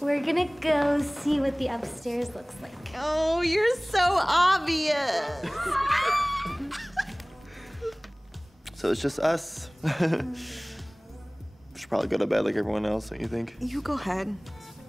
We're gonna go see what the upstairs looks like. Oh, you're so obvious. So it's just us. Should probably go to bed like everyone else, don't you think? You go ahead.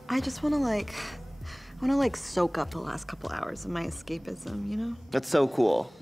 I just want to like, I want to like soak up the last couple hours of my escapism, you know? That's so cool.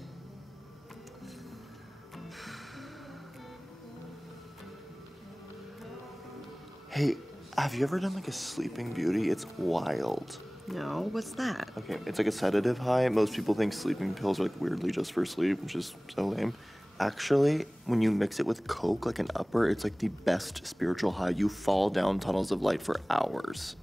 Hey, have you ever done like a sleeping beauty? It's wild. No, what's that? Okay, it's like a sedative high. Most people think sleeping pills are like weirdly just for sleep, which is so lame. Actually, when you mix it with Coke, like an upper, it's like the best spiritual high. You fall down tunnels of light for hours.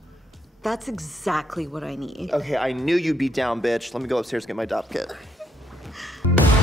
That's exactly what I need. Okay, I knew you'd be down, bitch. Let me go upstairs and get my Dopp kit.